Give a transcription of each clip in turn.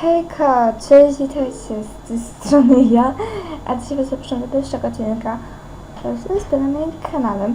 Hejka, cześć, witajcie, z tej strony ja, a dzisiaj was zapraszam do pierwszego odcinka z z moim kanale.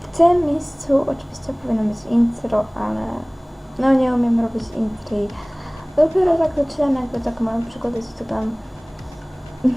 W tym miejscu oczywiście powinno być intro, ale no nie umiem robić intri. Dopiero tak zaczynam jakby taką małą przygodę z YouTube'em,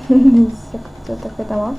więc jak to tak wiadomo.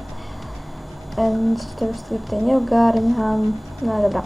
Jeszcze tego wszystkiego tutaj nie ogarniam, no dobra.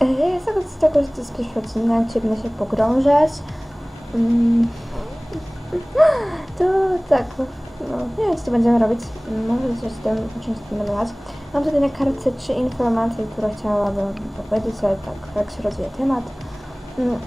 E, Ja zaraz z tego, że to jest pierwszy odcinek, gdzie będę się pogrążać. Mm. To tak, no, nie wiem co będziemy robić. Może coś tam, o czymś mówić. Mam tutaj na kartce trzy informacje, które chciałabym powiedzieć, ale tak, jak się rozwija temat. Mm,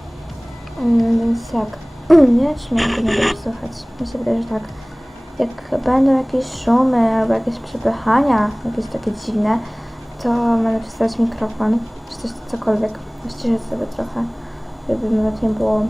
mm, Więc jak, nie śmiech, nie będzie słuchać. Mi się wydaje, że tak. Jak będą jakieś szumy albo jakieś przepychania, jakieś takie dziwne, to będę przestawiać mikrofon, czy coś cokolwiek. Właściwie sobie trochę żeby nie było um,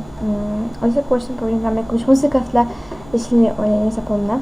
o ile głośno powinnam jakąś muzykę w tle, jeśli o niej nie zapomnę.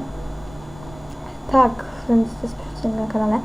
Tak, więc to jest przecinek na kanale.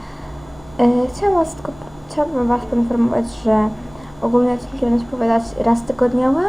E, chciałam was tylko, chciałabym was poinformować, że ogólnie odcinki będę opowiadać raz tygodniowo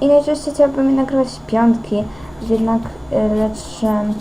i najczęściej chciałabym nagrywać piątki, jednak e, lecz, em,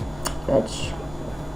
lecz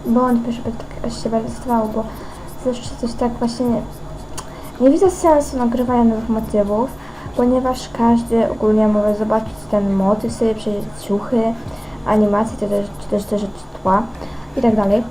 wątpię, żeby tak się bardzo stało, bo zawsze coś tak właśnie nie, nie widzę sensu nagrywania nowych motywów, ponieważ każdy ogólnie może zobaczyć ten motyw, sobie przejrzeć ciuchy, animacje, czy też, czy też te rzeczy tła i tak dalej.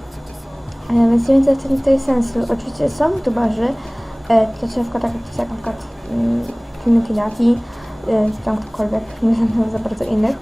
E, Więc nie widzę w tym tutaj sensu. Oczywiście są youtuberzy, e, to czy na przykład tak jak na przykład mm, filmy Tinati, e, czy tam ktokolwiek, nie znam za bardzo innych,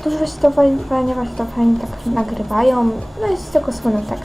którzy właśnie to fajnie, właśnie to fajnie tak nagrywają, no jest tego słynę tak.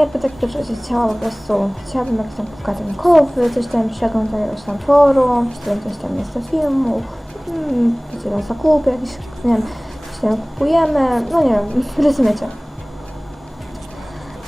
Jakby takiego czegoś chciała po prostu, chciałabym jakiś tam gatunkowy, coś tam przeglądać jakiegoś tam forum, czy tam coś tam jest do filmów, mm, wiecie, na zakupy jakieś, nie wiem, coś tam kupujemy, no nie wiem, rozumiecie.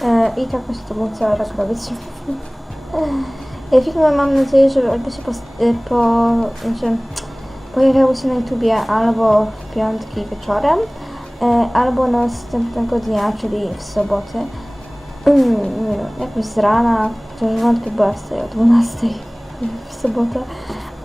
E, I tak właśnie to bym chciała tak robić. E, Filmy mam nadzieję, że jakby się e, po, znaczy, pojawiały się na YouTubie albo w piątki wieczorem, e, albo następnego dnia, czyli w soboty. Mm, nie wiem, jakoś z rana, chociaż wątpię, bo ja wstaję o 12 w sobotę,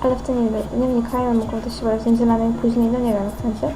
ale w to nie, nie wnikają, mogą też się niedzielę i później, no nie wiem, w sensie.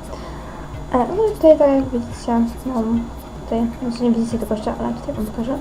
E, no tutaj, tak jak widzicie, mam tutaj, znaczy nie widzicie tego jeszcze, ale tutaj wam pokażę.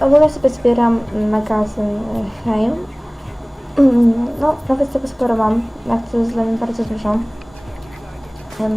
Ogólnie sobie zbieram magazyn e. Mm, No, nawet tego sporo mam, jak to jest dla mnie bardzo dużo.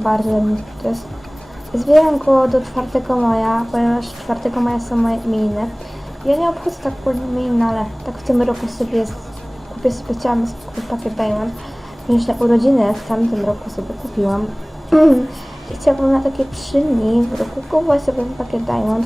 Bardzo to jest Zbieram go do 4 maja, ponieważ 4 maja są moje imieniny. Ja nie obchodzę tak imieniny, ale tak w tym roku sobie z- kupię sobie, chciałam kupić pakiet Diamond, ponieważ na urodziny w tamtym roku sobie kupiłam. I chciałabym na takie 3 dni w roku kupować sobie pakiet Diamond.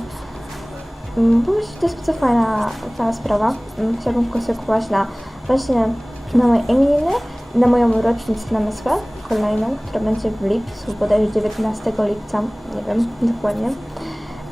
Mm, Bo to jest bardzo fajna, fajna sprawa. Mm, Chciałabym go sobie kupować na właśnie na moje imieniny, na moją rocznicę namysłę, kolejną, która będzie w lipcu, bodajże 19 lipca, nie wiem dokładnie.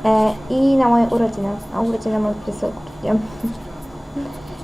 E, I na moje urodziny, a urodziny mam 20 grudnia.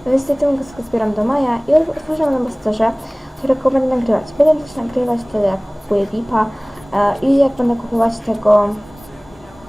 Więc niestety go zbieram do maja i otworzyłam na Bosterze, którego będę nagrywać. Będę też nagrywać wtedy jak kupuję VIP-a e, i jak będę kupować tego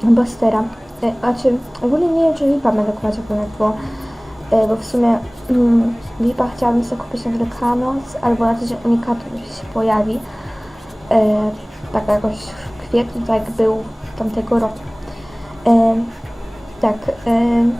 Bostera. E, Znaczy, ogólnie nie wiem, czy VIP-a będę kupować bo, e, bo w sumie mm, VIP-a chciałabym sobie kupić na Wielkanoc albo na coś unikatu, się pojawi. E, tak jakoś w kwietniu, tak jak był tamtego roku. E, tak, e,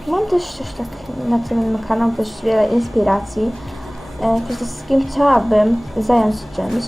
mam też, też tak na tym kanał też wiele inspiracji. E, przede wszystkim chciałabym zająć się czymś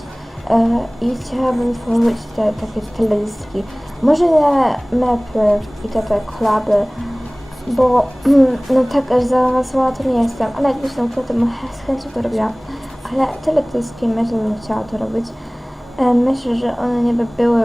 e, i chciałabym tworzyć te takie teledystki. Może nie mapy i te, te kolaby, bo no tak aż zaawansowana to nie jestem, ale jakbyś nauczyła, to z chęcią to robiła. Ale teledyski myślę, że bym chciała to robić. E, myślę, że one nie by były,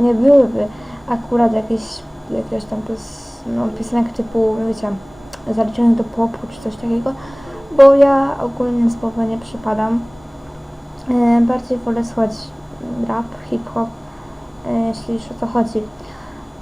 nie byłyby akurat jakieś, jakieś tam pis, no, typu, wiecie, zaliczone do popu czy coś takiego, bo ja ogólnie z nie przypadam. E, bardziej wolę słuchać rap, hip-hop, e, jeśli już o to chodzi.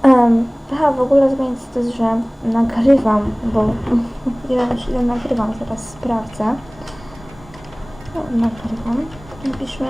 Aha, w ogóle zmienić to jest, że nagrywam, bo ja już ile nagrywam, zaraz sprawdzę. O, nagrywam, napiszmy.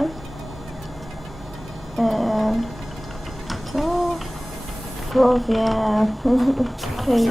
Eee, to powie... Hej.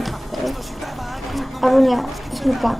Albo nie, weźmy tak.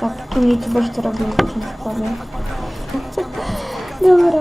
Tak, inni youtuberzy to robią, to powiem. Dobra.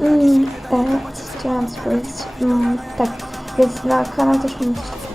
Mm, e, co chciałam powiedzieć. Mm, tak, więc na kanał też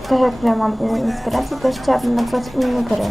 tak jak ja mam inspirację, też chciałabym nagrywać inne gry.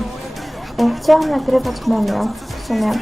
Y, Chciałam nagrywać Menio w sumie,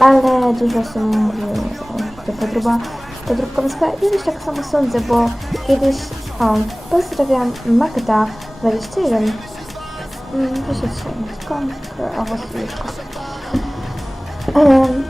ale dużo osób mówi, że podróba, podróbka wyspa i też tak samo sądzę, bo kiedyś, o, pozdrawiam Magda 21, mm, proszę cię, skąd, a właściwie. Um,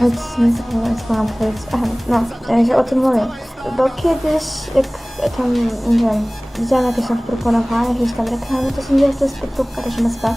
Więc nie zapomniałam, powiedzieć. Aha, no, e, że o tym mówię. Bo kiedyś, jak tam, nie wiem, widziałam jakieś tam proponowania, jakieś tam reklamy, to że to jest podróbka Reżimowska.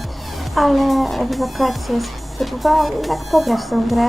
Ale w wakacje spróbowałam jednak pograć tą grę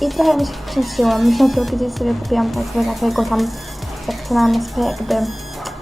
i trochę mi się wkręciło. Myśląc, że kiedyś sobie kupiłam tak, takiego tam, jak to na MSP jakby,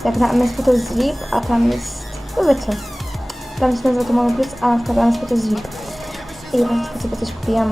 jak na MSP to jest VIP, a tam jest, no wiecie, tam się nazywa to mały plus, a na MSP to jest VIP. I właśnie sobie coś kupiłam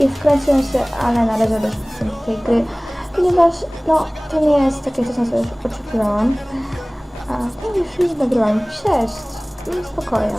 i wkręciłam się, ale na razie też tej gry, ponieważ no to nie jest takie, co sobie już oczekiwałam. A to już nie nagrywam. Sześć. No spokojnie.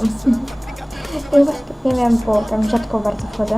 I właśnie tak nie wiem, bo tam rzadko bardzo wchodzę.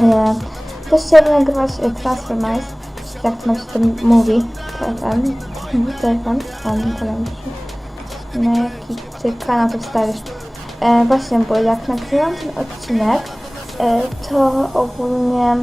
E, też chciałabym nagrywać e, czyli jak to się tym mówi. TFM. TFM. To nam pisze. Na jaki ty kanał to wstawisz? E, właśnie, bo jak nagrywam ten odcinek, e, to ogólnie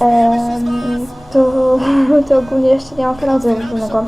em, to, to ogólnie jeszcze nie mam kanału założonego.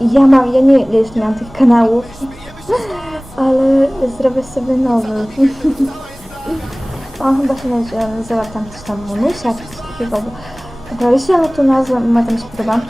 Ja mam, ja nie jeszcze nie mam tych kanałów, ale zrobię sobie nowy. On chyba się nazywa, nazywa tam coś tam Monusia, coś takiego. bo- Dobra, jeśli mam tu nazwę, ma tam się podoba.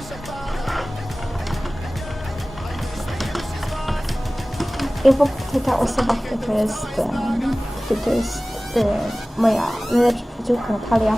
I w ogóle ta osoba, która to jest, em, to jest e, moja najlepsza przyjaciółka Natalia.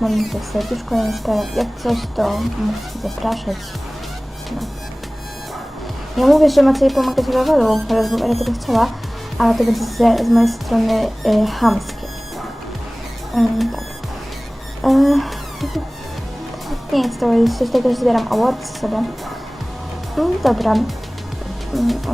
Mam tutaj serduszko niemieckie. Jak coś, to możecie zapraszać. No. Ja mówię, że macie pomagać w levelu, ale bym tego chciała, ale to będzie z, z mojej strony y, hamskie. Tak. E, nic, to jest coś takiego, że zbieram awards sobie. Mm, dobra. Mm,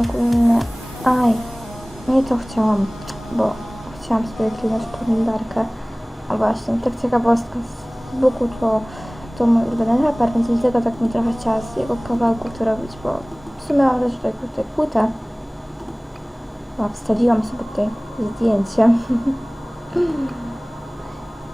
ogólnie... Aj, nie to chciałam, bo chciałam sobie kliknąć kalendarkę. A właśnie, tak ciekawostka z Booku to, to mój ulubiony raper, więc dlatego tak mi trochę chciała z jego kawałku to robić, bo w sumie mam też tutaj, tutaj płytę. O, wstawiłam sobie tutaj zdjęcie.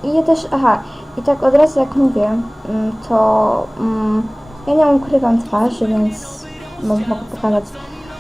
I ja też, aha, i tak od razu jak mówię, mm, to mm, ja nie ukrywam twarzy, więc mogę, mogę pokazać.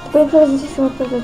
Tylko niektóre zdjęcia są naprawdę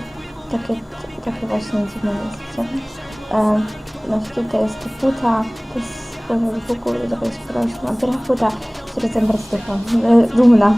takie, takie właśnie dziwne miejsce. E, tutaj jest płyta, to jest płyta z boku, to jest prosta, pierwsza płyta, z której jestem bardzo dumna.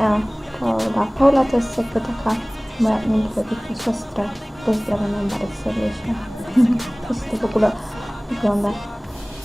e, Paula. Paula to jest jakby taka moja niedźwiedzia siostra. Pozdrawiam ją bardzo serdecznie. To jest to w ogóle wygląda.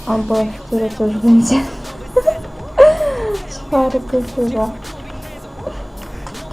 O Boże, który to już będzie. Czwarty chyba.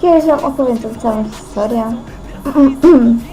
Kiedyś wam opowiem tą całą historię.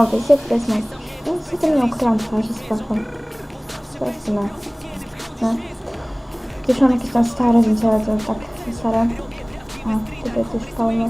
O, wiecie, to jest mój... No, co to z paką. Po prostu no. No. Już mam jakieś tam stare zdjęcia, ale to tak stare. A, tutaj też pełno.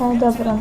Ale dobra.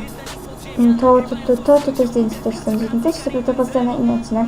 Mm, To, to, to, to, to, to zdjęcie też są dziwne. Też sobie to postawię na inny odcinek.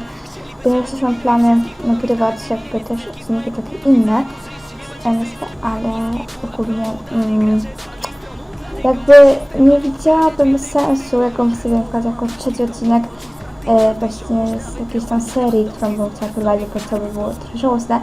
Ponieważ też mam plany nagrywać jakby też odcinki takie inne z NSP, ale ogólnie mm, jakby nie widziałabym sensu, jaką sobie na jako trzeci odcinek e, właśnie z jakiejś tam serii, którą bym chciała prowadzić, bo to by było trochę żałosne.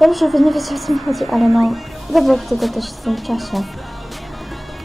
Wiem, że wy nie wiecie o co mi chodzi, ale no, dobrze to też w tym czasie.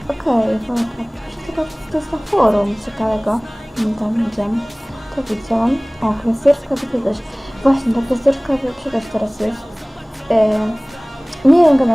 Okej, okay, to, to jest na forum ciekawego. Nie tam widziałam. To widziałam. O, klasyczka wyprzedaż. Właśnie, ta klasyczka wyprzedaż teraz jest. E, nie wiem, kiedy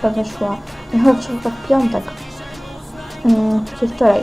chyba wyszła. Nie wyszła chyba w piątek. Mm, czy wczoraj.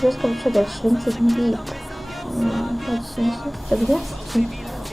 Klasyczka wyprzedaż, więcej VIP.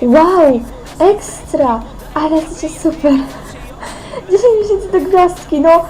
Wow! Ekstra! Ale to jest super! 10 miesięcy do gwiazdki, no!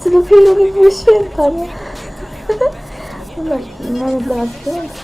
Co dopiero nie były święta, nie? No, mamy dla Was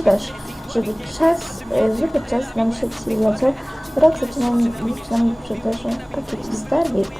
też, żeby czas, e, żeby czas nam się zleciał. Rok zaczynamy, zaczynamy sprzedaży pakietów Star VIP,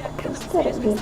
Star VIP,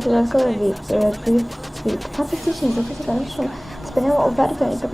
to dodatkowe e, VIP. Fantastycznie, zapisy za naszą wspaniałą ofertę i że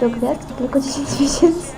do gwiazdki tylko 10 miesięcy.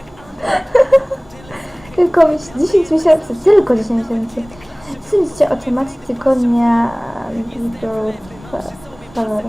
Tylko mis- 10 miesięcy, tylko 10 miesięcy. Sądzicie o temacie tygodnia Little Flower.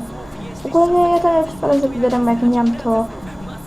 Ogólnie ja tam przypadam za wiadomo, jak nie mam to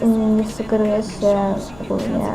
mm, nie sugeruję się ogólnie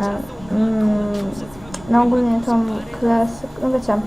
mm, no ogólnie tą klasę, no wiecie,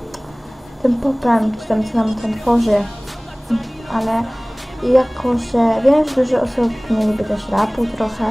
tym popem, czy tam co nam tam tworzy, ale jako, że wiem, że dużo osób nie lubi też rapu trochę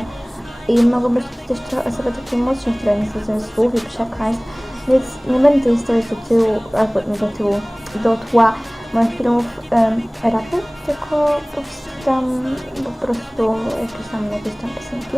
i mogą być też trochę osoby takie mocne, które nie stosują słów i przekleństw, więc nie będę tutaj stawiać do tyłu, albo nie do tyłu, do tła moich filmów em, rapu, tylko powstam po prostu jakieś tam, jakieś tam piosenki.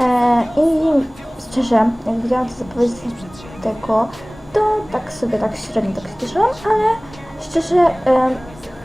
E, I szczerze, jak widziałam te zapowiedzi tego, to tak sobie tak średnio tak się cieszyłam, ale szczerze e,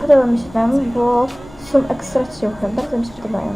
podoba mi się tam, bo są ekstra ciuchy, bardzo mi się podobają.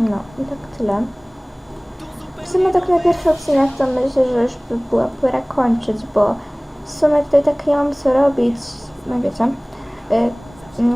No i tak tyle. W sumie tak na pierwszy odcinek to myślę, że już by była pora kończyć, bo w sumie tutaj tak nie mam co robić, no wiecie.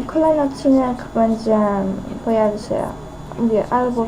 Kolejny odcinek będzie, pojawi się, mówię, albo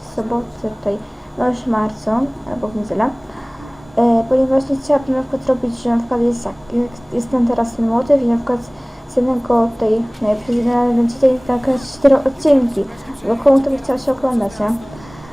w sobotę tutaj, no już marcu, albo w niedzielę. E, ponieważ nie chciałabym na przykład robić, że na przykład jest, jak jest teraz ten motyw i na przykład z jednego tej najprzedniej będzie tutaj takie cztery odcinki, bo komu to by chciało się oglądać, nie?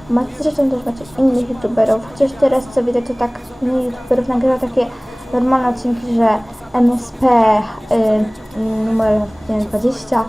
Macie zresztą też macie innych youtuberów, chociaż teraz co widać to tak mniej youtuberów nagrywa takie normalne odcinki, że MSP y, numer nie wiem, 20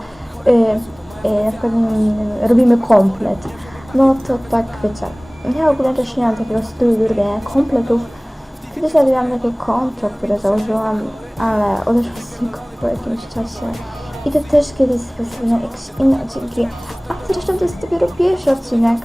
y, y, na przykład y, robimy komplet. No to tak wiecie. Ja ogólnie też nie mam takiego stylu robienia kompletów. Kiedyś robiłam takie konto, które założyłam, ale odeszło z niego po jakimś czasie. I to też kiedyś wysyłam jakieś inne odcinki. A zresztą to jest dopiero pierwszy odcinek.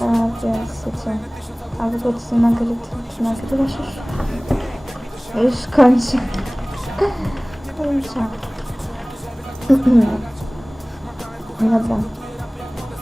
A, więc wiecie. A w ogóle ty nagry, ty nagrywasz już? Już kończę. Kończę. Dobra.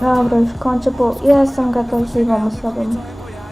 Dobra, już kończę, bo ja jestem gadowliwą osobą.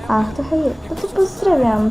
Ach, to hej, no to pozdrawiam.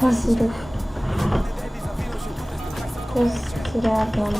Pozdrów. Pozdrawiam.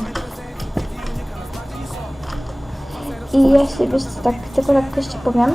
I jeśli co, tak, tylko tak jeszcze powiem,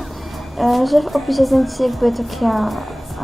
e, że w opisie znajdziecie jakby takie,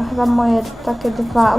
chyba moje takie dwa,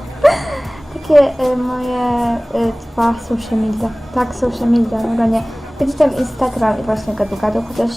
takie e, moje e, dwa social media. Tak, social media, no nie. Będzie tam Instagram i właśnie gadu gadu, chociaż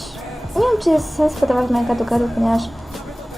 nie wiem czy jest sens podawać moje gadu gadu, ponieważ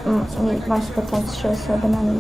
mm, mam się tam trzy osoby na nim.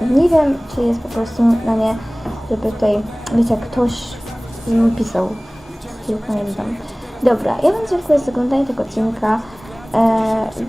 No. Nie wiem czy jest po prostu na nie, żeby tutaj, wiecie, ktoś pisał. Nie pamiętam. Dobra, ja wam dziękuję za oglądanie tego odcinka. Eee,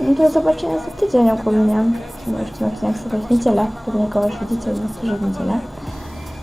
no do zobaczenia za tydzień ogólnie. Może w tym odcinek sobie w niedzielę, pewnie kogoś widzicie, niektórzy w niedzielę.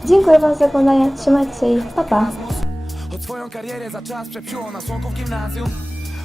Dziękuję wam za oglądanie, trzymajcie się i pa pa! Swoją karierę za czas na członków gimnazjum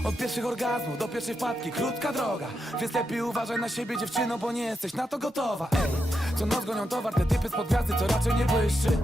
Od pierwszych orgazmów do pierwszej wpadki krótka droga. Więc lepiej uważaj na siebie dziewczyno, bo nie jesteś na to gotowa. Ej, co noc gonią towar, te typy spod gwiazdy, co raczej nie błyszczy.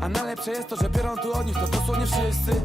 A najlepsze jest to, że biorą tu od nich to dosłownie wszyscy.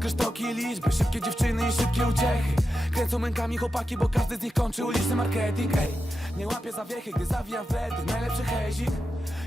Kryształki i liczby, szybkie dziewczyny i szybkie uciechy. Kręcą rękami chłopaki, bo każdy z nich kończy uliczny marketing. Ej, nie łapię zawiechy, gdy zawijam flety, najlepszy hejzik.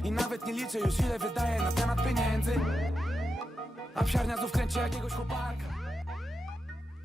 I nawet nie liczę już ile wydaję na temat pieniędzy. A psiarnia znów kręci jakiegoś chłopaka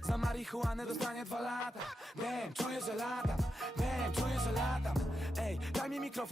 Za marihuanę dostanie dwa lata. Damn, czuję, że latam. Damn, czuję, że latam. Ej, daj mi mikrofon